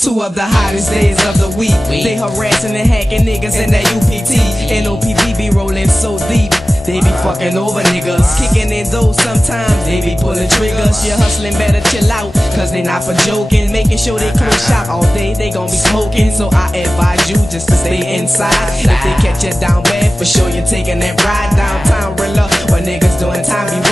Two of the hottest days of the week. They harassing and hacking niggas in that UPT. NOPD be rolling so deep. They be fucking over niggas. Kicking in dough sometimes. They be pulling triggers. You hustling better chill out. Cause they not for joking. Making sure they close shop all day. They gon' be smoking. So I advise you just to stay inside. If they catch you down bad, for sure you're taking that ride downtown. Rilla. When niggas doing time be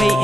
waiting.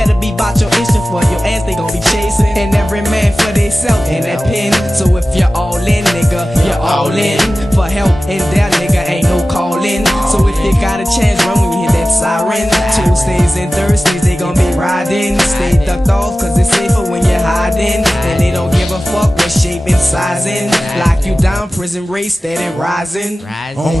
Be bout your issue for your ass. They gon' be chasing. And every man for theyself in that pen. So if you're all in, nigga, you're all in. For help in there, nigga, ain't no calling. So if you got a chance, run when you hear that siren. Tuesdays and Thursdays, they gon' be riding. Stay ducked off, cause it's safer when you're hiding. And they don't give a fuck what shape and sizing. Lock you down, prison rate steady rising. On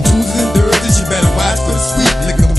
Tuesdays and Thursdays, you better watch for the sweet. Look,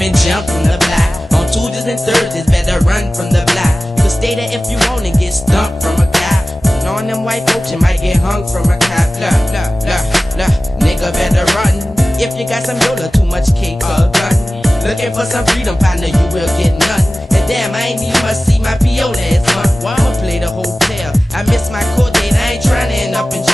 and jump from the block. On Tuesdays and Thursdays, better run from the block. You can stay there if you want and get stumped from a cop. Knowing them white folks, you might get hung from a cop. Look, look, look, look, nigga better run. If you got some yola, too much cake or gun. Looking for some freedom, partner, you will get none. And damn, I ain't even see my PO last month. Well, I'ma play the hotel. I miss my court date, I ain't tryna end up in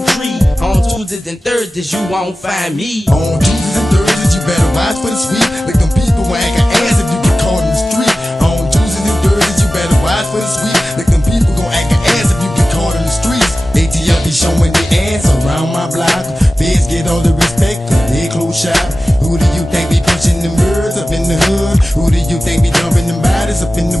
Thursdays, you won't find me. On Tuesdays and Thursdays, you better watch for the sweet. Look, them people act an ass if you get caught in the street. On Tuesdays and Thursdays, you better watch for the sweet. Look, them people gon' act an ass if you get caught in the streets. ATL be showing their ass around my block. Feds get all the respect, cause they close shop. Who do you think be pushing them birds up in the hood? Who do you think be dumping them bodies up in the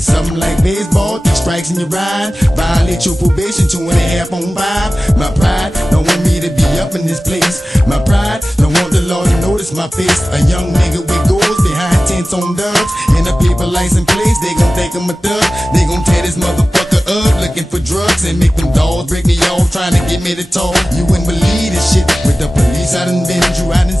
Something like baseball, strikes and you ride. Violate your probation, two and a half on five. My pride don't want me to be up in this place. My pride don't want the law to notice my face. A young nigga with goals behind tents on dubs. And a paper license place, they gon' think I'm a thug. They gon' tear this motherfucker up, looking for drugs and make them dogs break me off, trying to get me to talk. You wouldn't believe this shit. With the police, I done been through, I done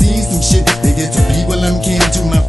seen some shit. They get to people I'm kin to, my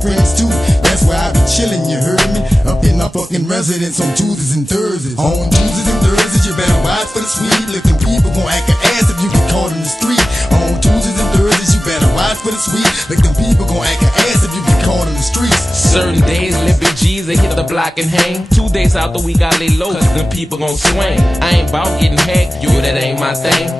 friends too. That's why I be chillin', you heard me? Up in my fucking residence on Tuesdays and Thursdays. On Tuesdays and Thursdays, you better watch for the sweet. Looking people gon' act an ass if you get caught in the street. On Tuesdays and Thursdays, you better watch for the sweet. Looking people gon' act an ass if you get caught in the streets. Certain days, limpy G's, they hit the block and hang. Two days out the week, I lay low, cause them people gon' swing. I ain't bout getting hacked, yo, that ain't my thing.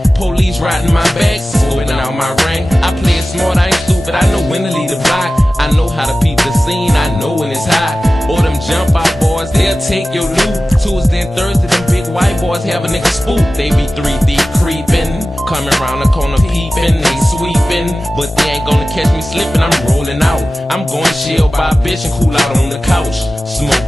Police riding my back, scoping out my ring. I play it smart, I ain't stupid, I know when to leave the block. I know how to peep the scene, I know when it's hot. Or them jump out boys, they'll take your loot. Tuesday and Thursday, them big white boys have a nigga spook. They be three deep creeping, coming round the corner peeping, they sweeping. But they ain't gonna catch me slipping, I'm rolling out. I'm going chill by a bitch and cool out on the couch. Smoke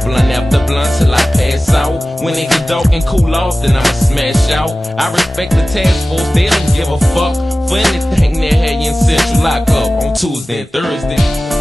blunt after blunt till I pass out. When it get dark and cool off, then I'ma smash out. I respect the task force, they don't give a fuck. For anything they had you in central lock up on Tuesday and Thursday.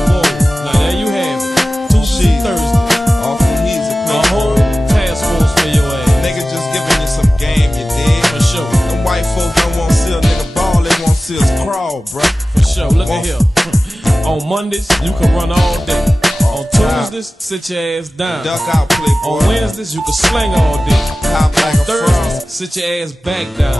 Ball, they want to see us crawl, bruh. For sure. Look at here. On Mondays, you can run all day. On oh, Tuesdays, sit your ass down. Duck out, playboy. On Wednesdays, you can sling all day. Hop like a Thursdays, frog. sit your ass back down.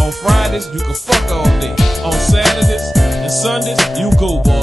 On Fridays, you can fuck all day. On Saturdays and Sundays, you go, boy.